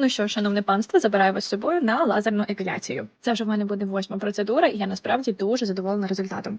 Ну що, шановне панство, забираю вас з собою на лазерну епіляцію. Це вже в мене буде восьма процедура, і я насправді дуже задоволена результатом.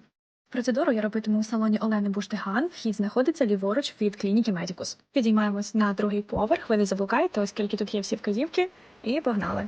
Процедуру я робитиму у салоні Олени Буштиган. Вхід знаходиться ліворуч від клініки Медікус. Підіймаємось на другий поверх. Ви не заблукаєте, оскільки тут є всі вказівки, і погнали.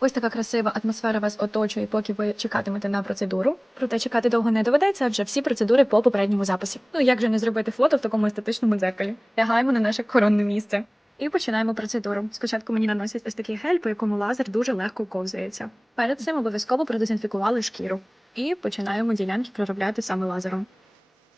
Ось така красива атмосфера вас оточує, поки ви чекатимете на процедуру. Проте чекати довго не доведеться, адже всі процедури по попередньому записі. Ну як же не зробити фото в такому естетичному дзеркалі? Лягаємо на наше коронне місце. І починаємо процедуру. Спочатку мені наносять ось такий гель, по якому лазер дуже легко ковзається. Перед цим обов'язково продезінфікували шкіру. І починаємо ділянки проробляти саме лазером.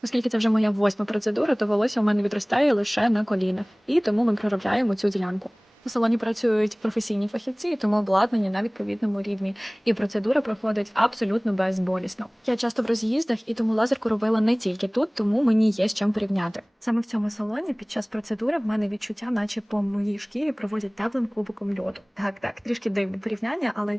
Оскільки це вже моя восьма процедура, то волосся у мене відростає лише на колінах, і тому ми проробляємо цю ділянку. Салоні працюють професійні фахівці, тому обладнані на відповідному рівні, і процедура проходить абсолютно безболісно. Я часто в роз'їздах, і тому лазерку робила не тільки тут, тому мені є з чим порівняти. Саме в цьому салоні під час процедури в мене відчуття, наче по моїй шкірі проводять теплим кубиком льоду. Так, так, трішки дивне порівняння, але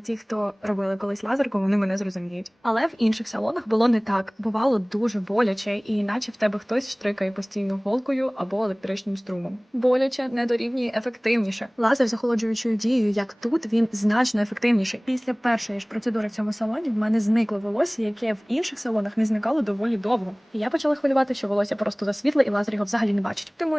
ті, хто робили колись лазерку, вони мене зрозуміють. Але в інших салонах було не так. Бувало дуже боляче, і наче в тебе хтось штрикає постійно голкою або електричним струмом. Боляче не дорівнює ефективніше. Лазер з охолоджуючою дією, як тут, він значно ефективніший. Після першої ж процедури в цьому салоні в мене зникло волосся, яке в інших салонах не зникало доволі довго. І я почала хвилювати, що волосся просто засвітле і лазер його взагалі не бачить. Тому,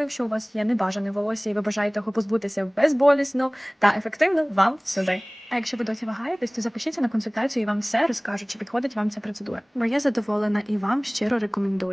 якщо у вас є небажане волосся і ви бажаєте його позбутися безболісно та ефективно, вам сюди. А якщо ви досі вагаєтесь, то запишіться на консультацію і вам все розкажуть, чи підходить вам ця процедура. Бо я задоволена і вам щиро рекомендую.